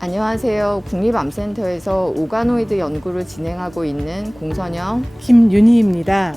안녕하세요. 국립암센터에서 오가노이드 연구를 진행하고 있는 공선영. 김윤희입니다.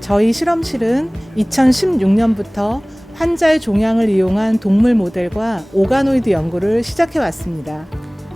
저희 실험실은 2016년부터 환자의 종양을 이용한 동물 모델과 오가노이드 연구를 시작해 왔습니다.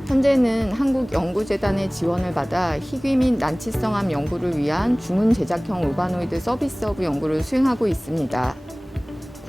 현재는 한국연구재단의 지원을 받아 희귀 및 난치성암 연구를 위한 주문 제작형 오가노이드 서비스허브 연구를 수행하고 있습니다.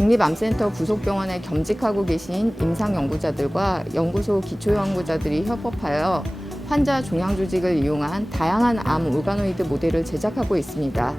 국립암센터 부속병원에 겸직하고 계신 임상 연구자들과 연구소 기초 연구자들이 협업하여 환자 종양 조직을 이용한 다양한 암 오가노이드 모델을 제작하고 있습니다.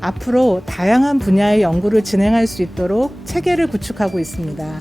앞으로 다양한 분야의 연구를 진행할 수 있도록 체계를 구축하고 있습니다.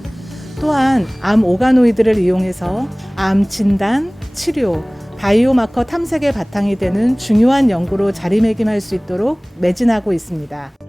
또한 암 오가노이드를 이용해서 암 진단, 치료, 바이오마커 탐색의 바탕이 되는 중요한 연구로 자리매김할 수 있도록 매진하고 있습니다.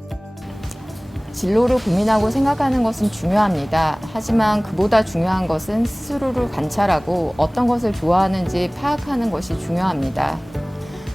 진로를 고민하고 생각하는 것은 중요합니다. 하지만 그보다 중요한 것은 스스로를 관찰하고 어떤 것을 좋아하는지 파악하는 것이 중요합니다.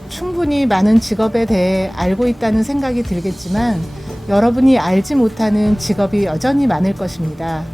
충분히 많은 직업에 대해 알고 있다는 생각이 들겠지만 여러분이 알지 못하는 직업이 여전히 많을 것입니다.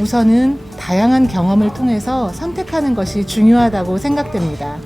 우선은 다양한 경험을 통해서 선택하는 것이 중요하다고 생각됩니다.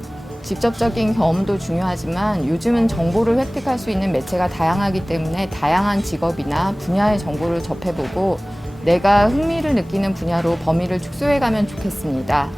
직접적인 경험도 중요하지만 요즘은 정보를 획득할 수 있는 매체가 다양하기 때문에 다양한 직업이나 분야의 정보를 접해보고 내가 흥미를 느끼는 분야로 범위를 축소해가면 좋겠습니다.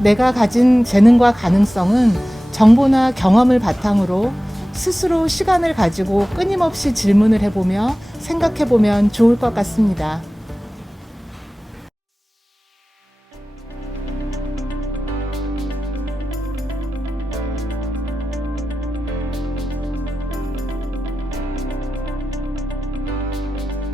내가 가진 재능과 가능성은 정보나 경험을 바탕으로 스스로 시간을 가지고 끊임없이 질문을 해보며 생각해보면 좋을 것 같습니다.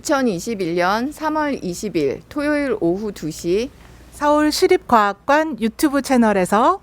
(2021년 3월 20일) 토요일 오후 (2시) 서울 시립과학관 유튜브 채널에서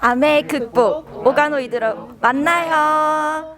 암의 극복 오가노이드로 만나요.